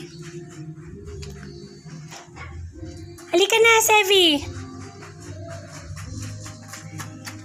Sevi. Halika na, Sevi.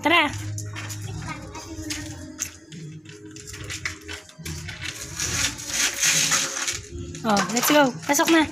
Tara. Oh, let's go. Pasok na.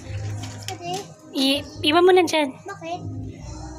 Ate, I iwan mo na dyan. bakit?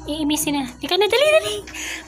Iimisin na. Ikaw na, dali, dali.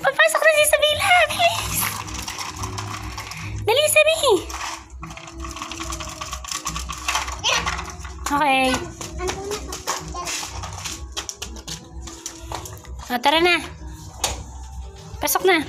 Papasok na si Sabila. Bilis. Dali, Sabi. Okay. Ano na O, tara na. Pasok na.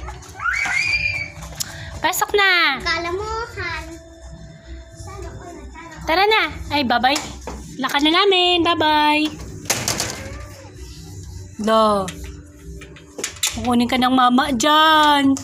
Pasok na. Kala mo, Han. Tara na. Ay, bye-bye. Lakad na namin. Bye-bye. Do. Kukunin ka ng mama dyan.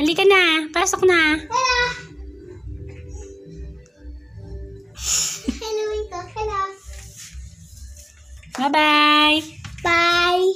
Halika na. Pasok na. Hello! Bye-bye. Bye!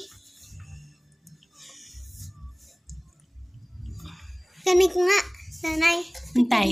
Sanay ko nga. Sanay. Antay.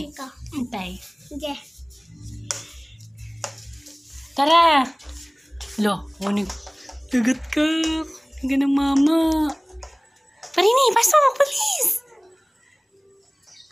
Antay. Sige. Tara. Lo, kunin. Dagat ka. Ka ng mama. Parini, pasok. Bilis.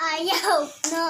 Ayaw. No.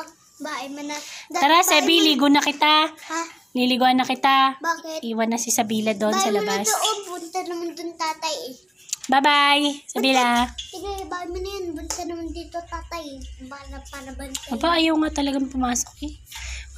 Bye. Dati Tara, Sebi, ligo na kita. Ha? Liliguan na kita. Bakit? Iwan na si Sabila doon Bye sa mo na labas. doon. Punta naman doon tatay eh. Bye-bye, Sabila. Sige, bye mo na yan. Punta naman dito tatay. Bala para bantay. Aba, ayaw nga talagang pumasok eh.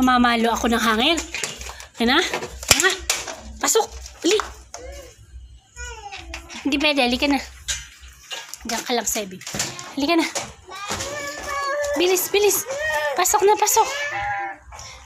Mamamalo ako ng hangin. Yan na. Yan nga. Pasok. Dali. Hindi pwede. Halika na. Diyan ka lang, Sebi. Halika na. Bilis, bilis. Pasok na, pasok.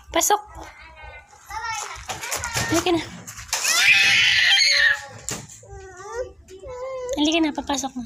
Pasok. Halika na. Halika na, papasok na.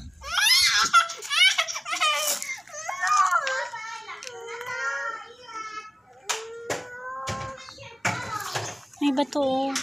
May bato oh.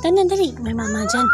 Dali, dali. May mama dyan.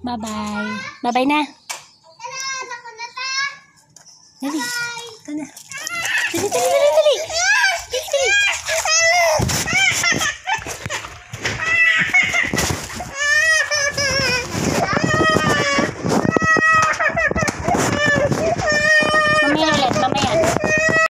Bye-bye. Bye-bye na. Dali. Ito na. Dali, dali, dali.